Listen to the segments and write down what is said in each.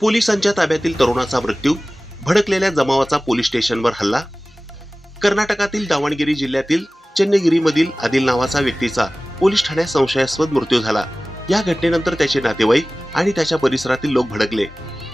पोलिसांच्या ताब्यातील तरुणाचा मृत्यू भडकलेल्या जमावाचा पोलीस स्टेशनवर हल्ला कर्नाटकातील दावणगिरी जिल्ह्यातील चेन्नगिरीमधील आदिल नावाचा व्यक्तीचा पोलीस ठाण्यात संशयास्पद मृत्यू झाला. या घटनेनंतर त्याचे नातेवाईक आणि त्याच्या परिसरातील लोक भडकले.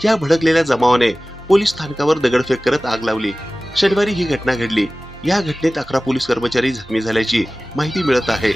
या भडकलेल्या जमावाने पोलीस स्थानकावर दगडफेक करत आग लावली. शनिवारी ही घटना घडली. या घटनेत अकरा पोलीस कर्मचारी जखमी झाल्याची माहिती मिळत आहे.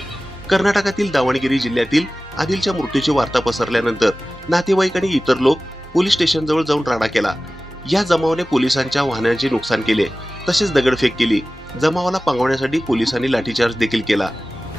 कर्नाटकातील दावणगिरी जिल्ह्यातील आदिलच्या मृत्यूची वार्ता पसरल्यानंतर नातेवाईक आणि इतर लोक पोलीस स्टेशनजवळ जाऊन राडा केला. या जमावाने पोलिसांच्या वाहनांचे नुकसान केले तसेच दगडफेक केली. जमावाला पांगवण्यासाठी पोलिसांनी लाठीचार्ज देखील केला.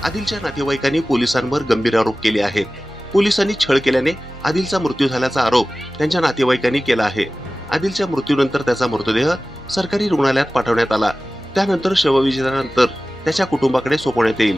आदिलच्या नातेवाईकांनी पोलिसांवर गंभीर आरोप केले आहेत. पोलिसांनी छळ केल्याने आदिलचा मृत्यू झाल्याचा आरोप त्यांच्या नातेवाईकांनी केला आहे. आदिलच्या मृत्यूनंतर त्याचा मृतदेह सरकारी रुग्णालयात पाठवण्यात आला. त्यानंतर शवविच्छेदनानंतर त्याच्या कुटुंबाकडे सोपवण्यात येईल.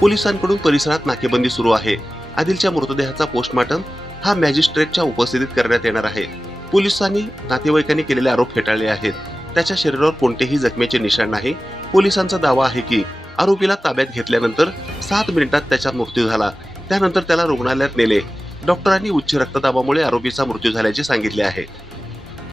पोलिसांकडून परिसरात नाकेबंदी सुरू आहे. आदिलच्या मृतदेहाचा पोस्टमार्टम हा मॅजिस्ट्रेटच्या उपस्थितीत करण्यात येणार आहे. पोलिसांनी नातेवाईकांनी केलेले आरोप फेटाळले आहेत. त्याच्या शरीरावर कोणतेही जखमेचे निशाण नाही. पोलिसांचा दावा आहे की आरोपीला ताब्यात घेतल्यानंतर सात मिनिटात त्याचा मृत्यू झाला. त्यानंतर त्याला रुग्णालयात नेले. डॉक्टरांनी उच्च रक्तदाबामुळे आरोपीचा मृत्यू झाल्याचे सांगितले आहे.